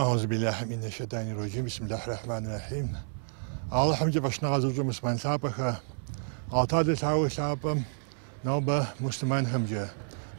أعوذ بالله من الشيطان الرجيم. بسم الله الرحمن الرحيم. الله حمد بشنا غزوج مسلمان سابقا عطاد تاوي سابم نوبة مسلمان همجة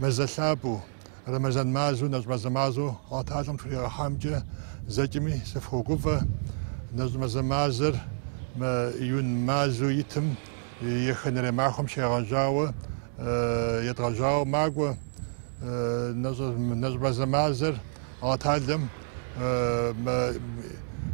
مزا سابو. رمزان مازو نجم مازو. عطادم فريغ حمجة. زجمي سفخو قفة نجم مازر. ما يون مازو يتم. يخن رماخم شيغاجاوة يتغاجاو ماغوة. نجم مازر. عطادم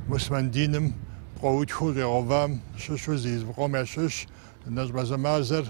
مسمندينم قوت خو غوام ششو زيز بقوم شش نجم زمازر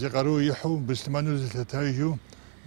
زقرو يحو بسلمانو زلتايجو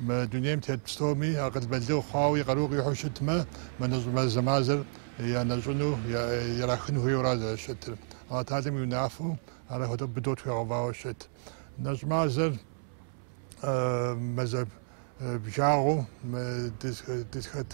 ما دنيم تبستومي أقد بلدو خاوي قروق يحو شتما ما نجم زمازر يا نجنو يا يراخنو يورا شتر آتادم ينافو على هدو بدوت في غواو شت. نجمازر مذهب بجاغو دسخت لخانم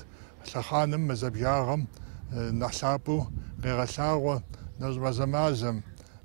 مزبياغم نحسابو غيغساغو نزمزمازم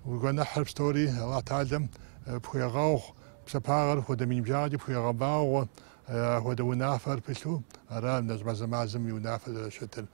وقلنا حرب ستوري الله تعلم بخيغاوخ بسباغر هو دمين بجاجي بخيغباغو هو دونافر بسو أرى نزمزمازم يونافر شتل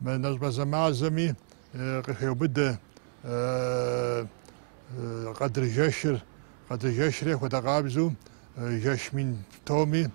من نزمزمازمي غيو بده قدر جشر قدر جشري ودقابزو جشمين تومي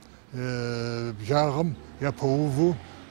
بجاغم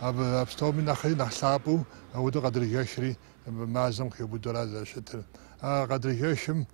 يا بوفو اب ابستومي نخري نحسابو ودو قدر يشري مازم خي بدورا شتر قدر يشم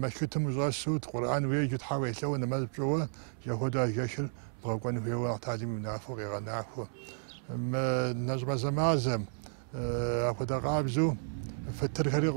مشكتم زاسوت قران ويجد حاوي سو نماز يهودا يشر بغوان هو تعليم نافو غير نافو نجم زمازم اخو قابزو فتر خريق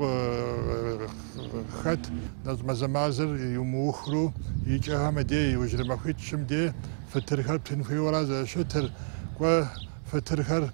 خط نظم زمازر يموخرو يجهم دي وجر مخيتشم دي فتر خرب تنفي ورا شتر فترخر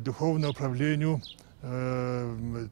духовное управлению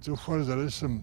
цуфар зарысым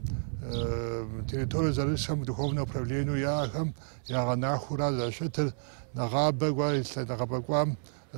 территория зарысым духовное управлению яхам яганахура зашетер нагаба гва исла нагаба гвам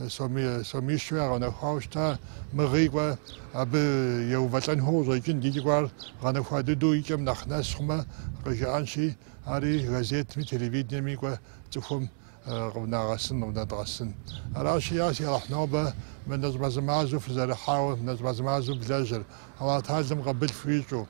соми сомишве ганахаушта мгигва абы яуватан хо зойкин дигвар ганахаду дуикем нахнасхма гажанши ари газет ми телевидение ми гва цуфум غناغسن ونادغسن راشي ياسي راح نوبة من نزم زمازو في زرحاوة من نزم زمازو بلجر هوا تهزم قبل فيجو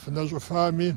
في نزو فامي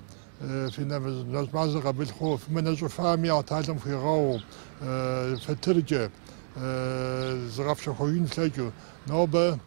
في نزم قبل خوف. من نزو فامي أو تهزم في غو في ترجة زغف شخوين تلجو نوبة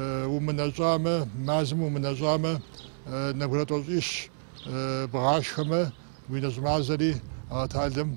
ومن نجامة مازم ومن نجامة. نبغى إيش بغاشخمة وينزمازري تعلم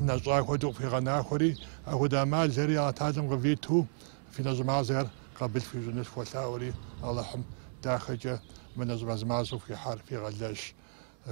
نجاك ودوق في غناخوري. أهو دامال زري أتازم غفيتو في نظم زهر قبل في جنس وثاوري الله حم. داخجة من نظم زمازو في حار في غلاش.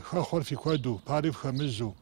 خور في كودو باريف خمزو.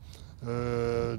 أه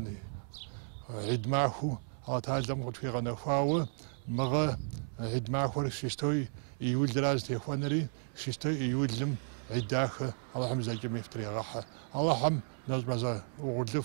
عيد معه أتازم في غناخواو. مغا عيد معه شيستوي يول دراز تيخوانري. شيستوي يول لم عداخة الله حم زي مفتري غاحة الله حم نظم زا وغلو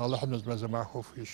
الله حم نظم زا معه فيش